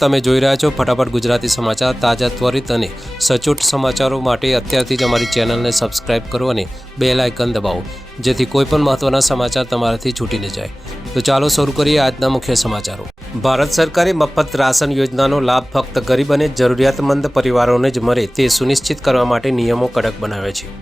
તમે જોઈ રહ્યા છો ફટાફટ ગુજરાતી સમાચાર તાજા ત્વરિત અને સચોટ સમાચારો માટે અત્યારથી જ અમારી ચેનલને સબસ્ક્રાઇબ કરો અને બે લાયકન દબાવો, જેથી કોઈપણ મહત્ત્વના સમાચાર તમારાથી છૂટી ન જાય. તો ચાલો શરૂ કરીએ આજના મુખ્ય સમાચારો. ભારત સરકારે મફત રાશન યોજનાનો લાભ ફક્ત ગરીબ અને જરૂરિયાતમંદ પરિવારોને જ મળે તે સુનિશ્ચિત કરવા માટે નિયમો કડક બનાવ્યા છે.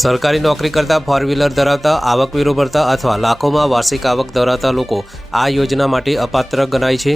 સરકારી નોકરી કરતા ફોર વ્હીલર ધરાવતા આવકવેરો ભરતા અથવા લાખોમાં વાર્ષિક આવક ધરાવતા લોકો આ યોજના માટે અપાત્ર ગણાય છે.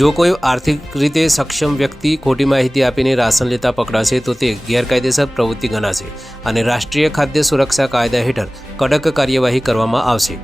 જો કોઈ આર્થિક રીતે સક્ષમ વ્યક્તિ ખોટી માહિતી આપીને રાશન લેતા પકડાશે, તો તે ગેરકાયદેસર પ્રવૃત્તિ ગણાશે અને રાષ્ટ્રીય ખાદ્ય સુરક્ષા કાયદા હેઠળ કડક કાર્યવાહી કરવામાં આવશે.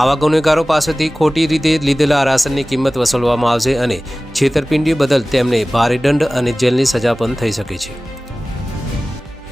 આવા ગુનેગારો પાસેથી ખોટી રીતે લીધેલા રાશનની કિંમત વસૂલવામાં આવશે અને છેતરપિંડી બદલ તેમને ભારે દંડ અને જેલની સજા પણ થઈ શકે છે.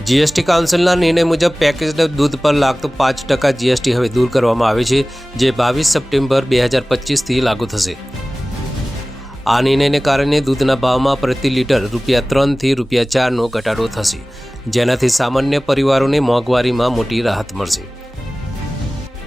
જીએસટી કાઉન્સિલના નિર્ણય મુજબ પેકેજ્ડ દૂધ પર લાગતો પાંચ ટકા જીએસટી હવે દૂર કરવામાં આવે છે, જે બાવીસ સપ્ટેમ્બર બે હજાર પચીસથી લાગુ થશે. આ નિર્ણયને કારણે દૂધના ભાવમાં પ્રતિ લીટર રૂપિયા ત્રણથી રૂપિયા ચારનો ઘટાડો થશે. જેનાથી સામાન્ય પરિવારોને મોંઘવારીમાં મોટી રાહત મળશે.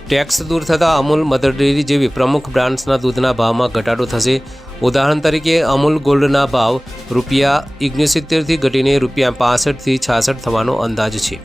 ટેક્સ દૂર થતાં અમૂલ મધર ડેરી જેવી પ્રમુખ બ્રાન્ડ્સના દૂધના ભાવમાં ઘટાડો થશે. ઉદાહરણ તરીકે, અમૂલ ગોલ્ડના ભાવ રૂપિયા ઓગણસિત્તેરથી ઘટીને રૂપિયા પાસઠથી છાસઠ થવાનો અંદાજ છે.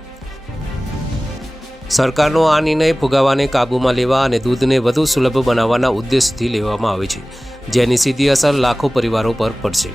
સરકારનો આ નિર્ણય ફુગાવાને કાબૂમાં લેવા અને દૂધને વધુ સુલભ બનાવવાના ઉદ્દેશથી લેવામાં આવે છે. જેની સીધી અસર લાખો પરિવારો પર પડશે.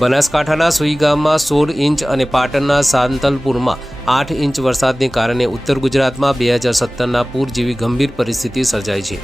બનાસકાંઠાના સુઈ ગામમાં સોળ ઇંચ અને પાટણના સાંતલપુરમાં આઠ ઇંચ વરસાદને કારણે ઉત્તર ગુજરાતમાં બે હજાર સત્તરના પૂર જેવી ગંભીર પરિસ્થિતિ સર્જાઈ છે,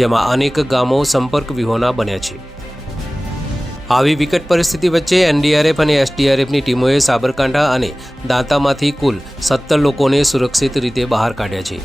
જેમાં અનેક ગામો સંપર્ક વિહોણા બન્યા છે. આવી વિકટ પરિસ્થિતિ વચ્ચે એનડીઆરએફ અને એસડીઆરએફની ટીમોએ સાબરકાંઠા અને દાંતામાંથી કુલ સત્તર લોકોને સુરક્ષિત રીતે બહાર કાઢ્યા છે.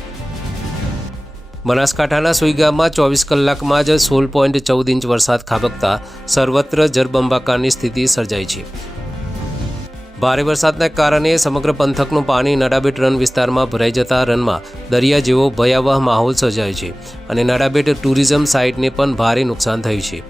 બનાસકાંઠાના સુઈગામમાં ચોવીસ કલાકમાં જ સોળ પોઈન્ટ ચૌદ ઇંચ વરસાદ ખાબકતા સર્વત્ર જળબંબાકારની સ્થિતિ સર્જાઈ છે. ભારે વરસાદના કારણે સમગ્ર પંથકનું પાણી નડાબેટ રન વિસ્તારમાં ભરાઈ જતા રનમાં દરિયા જેવો ભયાવહ માહોલ સર્જાયો છે અને નડાબેટ ટુરિઝમ સાઇટને પણ ભારે નુકસાન થયું છે.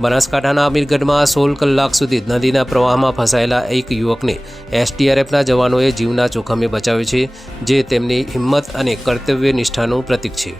બનાસકાંઠાના અમીરગઢમાં સોળ કલાક સુધી નદીના પ્રવાહમાં ફસાયેલા એક યુવકને એસટીઆરએફના જવાનોએ જીવના જોખમે બચાવ્યો છે, જે તેમની હિંમત અને કર્તવ્ય નિષ્ઠાનું પ્રતીક છે.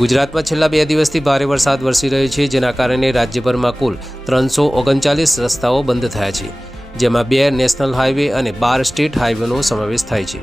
ગુજરાતમાં છેલ્લા બે દિવસથી ભારે વરસાદ વરસી રહ્યો છે, જેના કારણે રાજ્યભરમાં કુલ ત્રણસો ઓગણચાલીસ રસ્તાઓ બંધ થયા છે, જેમાં બે નેશનલ હાઈવે અને બાર સ્ટેટ હાઈવેનો સમાવેશ થાય છે.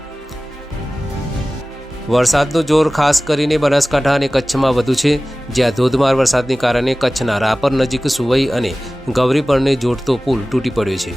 વરસાદનું જોર ખાસ કરીને બનાસકાંઠા અને કચ્છમાં વધુ છે. જ્યાં ધોધમાર વરસાદને કારણે કચ્છના રાપર નજીક સુવઈ અને ગૌરીપરને જોડતો પુલ તૂટી પડ્યો છે.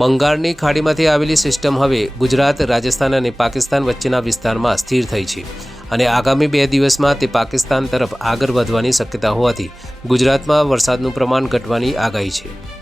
બંગાળની ખાડીમાંથી આવેલી સિસ્ટમ હવે ગુજરાત, રાજસ્થાન અને પાકિસ્તાન વચ્ચેના વિસ્તારમાં સ્થિર થઈ છે અને આગામી બે દિવસમાં તે પાકિસ્તાન તરફ આગળ વધવાની શક્યતા હોવાથી ગુજરાતમાં વરસાદનું પ્રમાણ ઘટવાની આગાહી છે.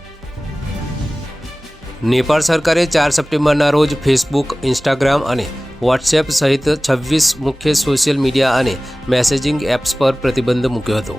નેપાળ સરકારે ચાર સપ્ટેમ્બરના રોજ ફેસબુક, ઇન્સ્ટાગ્રામ અને વોટ્સએપ સહિત છવ્વીસ મુખ્ય સોશિયલ મીડિયા અને મેસેજિંગ એપ્સ પર પ્રતિબંધ મૂક્યો હતો.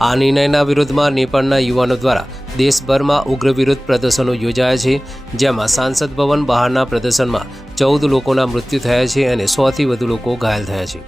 આ નિર્ણયના વિરોધમાં નેપાળના યુવાનો દ્વારા દેશભરમાં ઉગ્ર વિરોધ પ્રદર્શનો યોજાયા છે, જેમાં સાંસદ ભવન બહારના પ્રદર્શનમાં ચૌદ લોકોના મૃત્યુ થયા છે અને સોથી વધુ લોકો ઘાયલ થયા છે.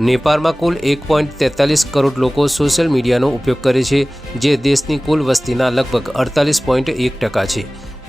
નેપાળમાં કુલ એક પોઈન્ટ તેતાલીસ કરોડ લોકો સોશિયલ મીડિયાનો ઉપયોગ કરે છે, જે દેશની કુલ વસ્તીના લગભગ અડતાલીસ પોઈન્ટ એક ટકા છે,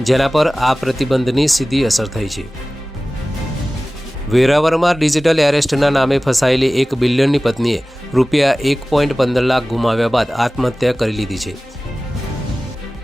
જેના પર આ પ્રતિબંધની સીધી અસર થઈ છે. વેરાવરમાં ડિજિટલ એરેસ્ટના નામે ફસાયેલી એક બિલિયનની પત્નીએ રૂપિયા એક પોઈન્ટ પંદર લાખ ગુમાવ્યા બાદ આત્મહત્યા કરી લીધી છે.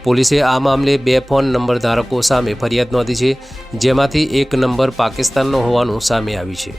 પોલીસે આ મામલે બે ફોન નંબર ધારકો સામે ફરિયાદ નોંધી છે, જેમાંથી એક નંબર પાકિસ્તાનનો હોવાનું સામે આવ્યું છે.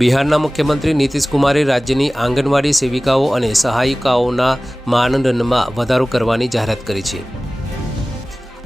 બિહારના મુખ્યમંત્રી નીતિશકુમારે રાજ્યની આંગણવાડી સેવિકાઓ અને સહાયિકાઓના માનદંડમાં વધારો કરવાની જાહેરાત કરી છે.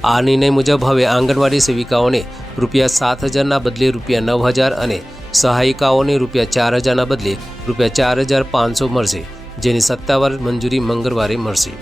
આ નિર્ણય મુજબ હવે આંગણવાડી સેવિકાઓને રૂપિયા સાત હજારના બદલે રૂપિયા નવ હજાર અને સહાયિકાઓને રૂપિયા ચાર હજારના બદલે રૂપિયા ચાર હજાર પાંચસો મળશે, જેની સત્તાવાર મંજૂરી મંગળવારે મળશે.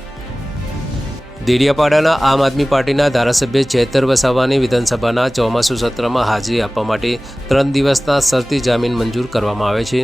દેડિયાપાડાના આમ આદમી પાર્ટીના ધારાસભ્ય ચેતર વસાવાને વિધાનસભાના ચોમાસુ સત્રમાં હાજરી આપવા માટે ત્રણ દિવસના શરતી જામીન મંજૂર કરવામાં આવે છે.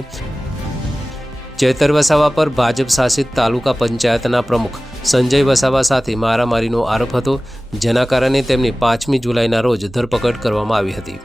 ચેતર વસાવા પર ભાજપ શાસિત તાલુકા પંચાયતના પ્રમુખ સંજય વસાવા સાથે મારામારીનો આરોપ હતો, જેના કારણે તેમની પાંચમી જુલાઈના રોજ ધરપકડ કરવામાં આવી હતી.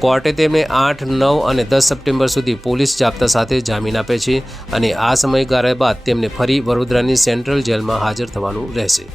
કોર્ટે તેમને આઠ, નવ અને દસ સપ્ટેમ્બર સુધી પોલીસ જાપ્તા સાથે જામીન આપે છે અને આ સમયગાળા બાદ તેમને ફરી વડોદરાની સેન્ટ્રલ જેલમાં હાજર થવાનું રહેશે.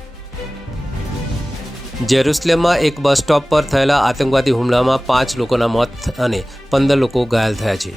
જેરુસલેમમાં એક બસ સ્ટોપ પર થયેલા આતંકવાદી હુમલામાં પાંચ લોકોના મોત અને પંદર લોકો ઘાયલ થયા છે,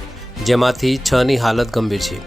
જેમાંથી છની હાલત ગંભીર છે.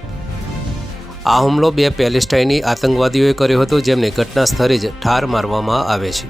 આ હુમલો બે પેલેસ્ટાઈની આતંકવાદીઓએ કર્યો હતો, જેમને ઘટના સ્થળે જ ઠાર મારવામાં આવે છે.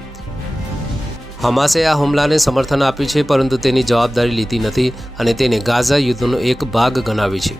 હમાસે આ હુમલાને સમર્થન આપ્યું છે, પરંતુ તેની જવાબદારી લીધી નથી અને તેને ગાઝા યુદ્ધનો એક ભાગ ગણાવી છે.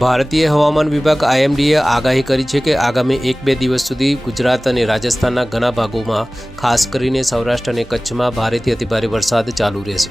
ભારતીય હવામાન વિભાગ આઈએમડીએ આગાહી કરી છે કે આગામી એક બે દિવસ સુધી ગુજરાત અને રાજસ્થાનના ઘણા ભાગોમાં, ખાસ કરીને સૌરાષ્ટ્ર અને કચ્છમાં ભારેથી અતિભારે વરસાદ ચાલુ રહેશે.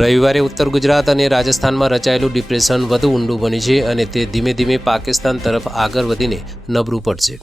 રવિવારે ઉત્તર ગુજરાત અને રાજસ્થાનમાં રચાયેલું ડિપ્રેશન વધુ ઊંડું બની છે અને તે ધીમે ધીમે પાકિસ્તાન તરફ આગળ વધીને નબળું પડશે.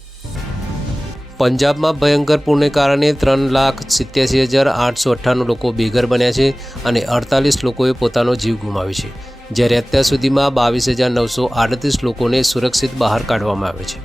પંજાબમાં ભયંકર પૂરને કારણે ત્રણ લાખ સિત્યાસી હજાર આઠસો અઠ્ઠાણું લોકો બેઘર બન્યા છે અને અડતાલીસ લોકોએ પોતાનો જીવ ગુમાવ્યો છે, જ્યારે અત્યાર સુધીમાં બાવીસ હજાર નવસો આડત્રીસ લોકોને સુરક્ષિત બહાર કાઢવામાં આવે છે.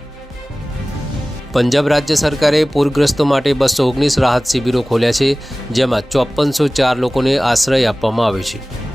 પંજાબ રાજ્ય સરકારે પૂરગ્રસ્તો માટે બસો ઓગણીસ રાહત શિબિરો ખોલ્યા છે, જેમાં ચોપનસો ચાર લોકોને આશ્રય આપવામાં આવ્યો છે.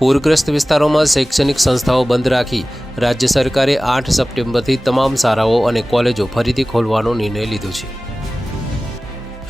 પૂરગ્રસ્ત વિસ્તારોમાં શૈક્ષણિક સંસ્થાઓ બંધ રાખી રાજ્ય સરકારે આઠ સપ્ટેમ્બરથી તમામ શાળાઓ અને કોલેજો ફરીથી ખોલવાનો નિર્ણય લીધો છે.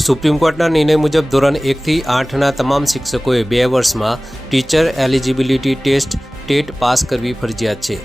સુપ્રીમ કોર્ટના નિર્ણય મુજબ ધોરણ એકથી આઠના તમામ શિક્ષકોએ બે વર્ષમાં teacher eligibility test TET pass કરવી ફરજિયાત છે,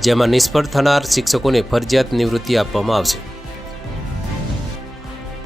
જેમાં નિષ્ફળ થનાર શિક્ષકોને ફરજિયાત નિવૃત્તિ આપવામાં આવશે.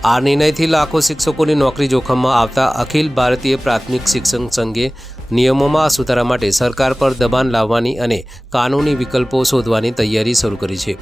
આ નિર્ણયથી લાખો શિક્ષકોની નોકરી જોખમમાં આવતા અખિલ ભારતીય પ્રાથમિક શિક્ષણ સંઘે નિયમોમાં સુધારા માટે સરકાર પર દબાણ લાવવાની અને કાનૂની વિકલ્પો શોધવાની તૈયારી શરૂ કરી છે.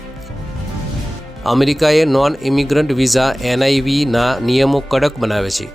અમેરિકાએ નોન ઇમિગ્રન્ટ વિઝા એનઆઈવીના નિયમો કડક બનાવે છે,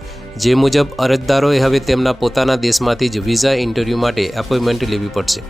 જે મુજબ અરજદારોએ હવે તેમના પોતાના દેશમાંથી જ વિઝા ઇન્ટરવ્યૂ માટે એપોઇન્ટમેન્ટ લેવી પડશે.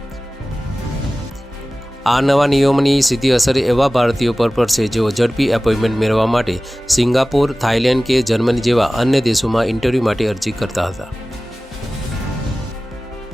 આ નવા નિયમોની સીધી અસર એવા ભારતીયો પર પડશે જેઓ ઝડપી એપોઇન્ટમેન્ટ મેળવવા માટે સિંગાપોર, થાઇલેન્ડ કે જર્મની જેવા અન્ય દેશોમાં ઇન્ટરવ્યૂ માટે અરજી કરતા હતા.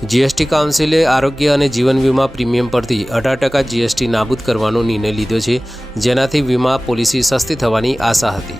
જીએસટી કાઉન્સિલે આરોગ્ય અને જીવન વીમા પ્રીમિયમ પરથી અઢાર ટકા જીએસટી નાબૂદ કરવાનો નિર્ણય લીધો છે, જેનાથી વીમા પોલિસી સસ્તી થવાની આશા હતી.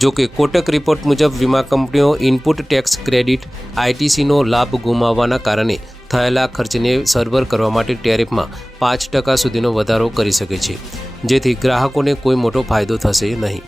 જો કે કોટક રિપોર્ટ મુજબ વીમા કંપનીઓ ઇનપુટ ટેક્સ ક્રેડિટ આઈટીસીનો લાભ ગુમાવવાના કારણે થયેલા ખર્ચને સરભર કરવા માટે ટેરિફમાં પાંચ ટકા સુધીનો વધારો કરી શકે છે, જેથી ગ્રાહકોને કોઈ મોટો ફાયદો થશે નહીં.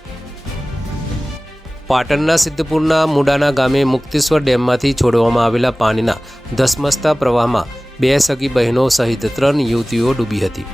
પાટણના સિદ્ધપુરના મુડાના ગામે મુક્તેશ્વર ડેમમાંથી છોડવામાં આવેલા પાણીના ધસમસતા પ્રવાહમાં બે સગી બહેનો સહિત ત્રણ યુવતીઓ ડૂબી હતી.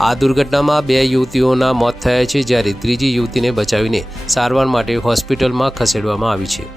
આ દુર્ઘટનામાં બે યુવતીઓના મોત થયા છે, જ્યારે ત્રીજી યુવતીને બચાવીને સારવાર માટે હોસ્પિટલમાં ખસેડવામાં આવી છે.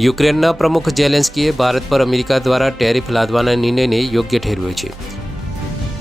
યુક્રેનના પ્રમુખ જેલેન્સ્કીએ ભારત પર અમેરિકા દ્વારા ટેરિફ લાદવાના નિર્ણયને યોગ્ય ઠેરવ્યો છે.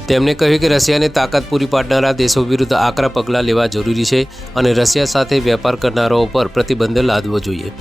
તેમણે કહ્યું કે રશિયાને તાકાત પૂરી પાડનારા દેશો વિરુદ્ધ આકરા પગલાં લેવા જરૂરી છે અને રશિયા સાથે વેપાર કરનારાઓ પર પ્રતિબંધ લાદવો જોઈએ.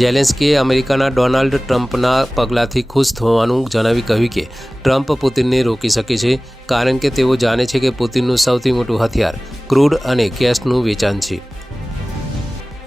જેલેન્સ્કીએ અમેરિકાના ડોનાલ્ડ ટ્રમ્પના પગલાંથી ખુશ થવાનું જણાવી કહ્યું કે ટ્રમ્પ પુતિનને રોકી શકે છે, કારણ કે તેઓ જાણે છે કે પુતિનનું સૌથી મોટું હથિયાર ક્રૂડ અને ગેસનું વેચાણ છે.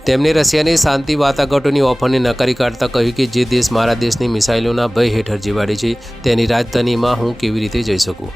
તેમણે રશિયાની શાંતિ વાતાઘાટોની ઓફરને નકારી કાઢતા કહ્યું કે જે દેશ મારા દેશની મિસાઇલોના ભય હેઠળ જીવાડે છે, તેની રાજધાનીમાં હું કેવી રીતે જઈ શકું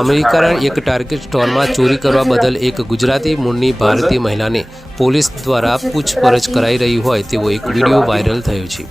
અમેરિકાના એક ટાર્ગેટ સ્ટોરમાં ચોરી કરવા બદલ એક ગુજરાતી મૂળની ભારતીય મહિલાને પોલીસ દ્વારા પૂછપરછ કરાઈ રહી હોય તેવો એક વીડિયો વાયરલ થયો છે?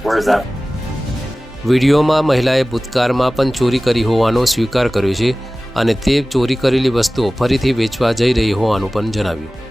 વિડીયોમાં મહિલાએ ભૂતકાળમાં પણ ચોરી કરી હોવાનો સ્વીકાર કર્યો છે અને તે ચોરી કરેલી વસ્તુઓ ફરીથી વેચવા જઈ રહી હોવાનું પણ જણાવ્યું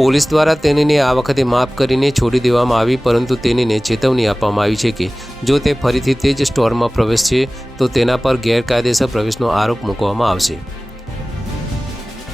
પોલીસ દ્વારા તેણીને આ વખતે માફ કરીને છોડી દેવામાં આવી, પરંતુ તેણીને ચેતવણી આપવામાં આવી છે કે જો તે ફરીથી તે જ સ્ટોરમાં પ્રવેશશે તો તેના પર ગેરકાયદેસર પ્રવેશનો આરોપ મૂકવામાં આવશે.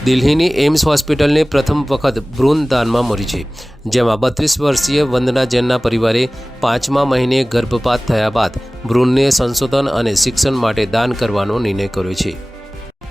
દિલ્હીની એમ્સ હોસ્પિટલને પ્રથમ વખત ભ્રૂણ દાનમાં મળી છે, જેમાં બત્રીસ વર્ષીય વંદના જૈનના પરિવારે પાંચમા મહિને ગર્ભપાત થયા બાદ ભ્રૂણને સંશોધન અને શિક્ષણ માટે દાન કરવાનો નિર્ણય કર્યો છે.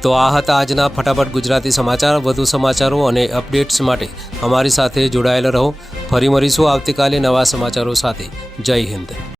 તો આ હતા આજના ફટાફટ ગુજરાતી સમાચાર. વધુ સમાચારો અને અપડેટ્સ માટે અમારી સાથે જોડાયેલા રહો. ફરી મળીશું આવતીકાલે નવા સમાચારો સાથે. જય હિન્દ.